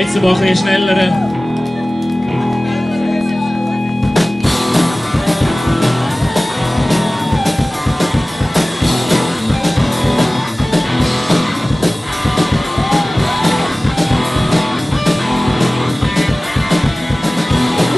Jetzt ein bisschen schneller.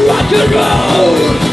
Rock and roll!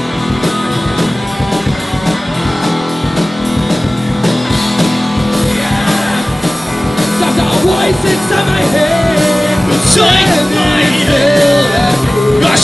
voice inside my head Inside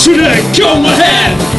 today, comb ahead!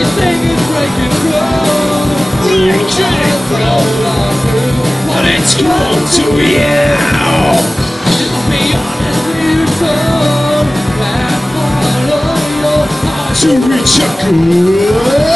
Everything is breaking through Breaking through But it's come to you be your heart. To reach a goal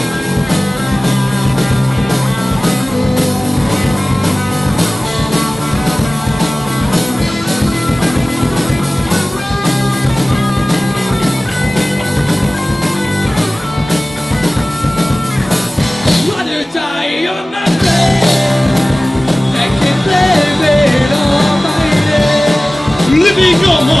head Living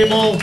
Vielmals.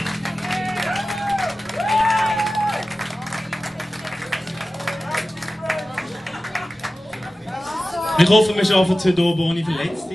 Ich hoffe, wir schaffen es heute oben ohne Verletzte.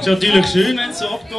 Ist natürlich schön, wenn es so abgeht.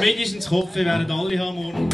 Mindestens Kopf werden alle haben morgen.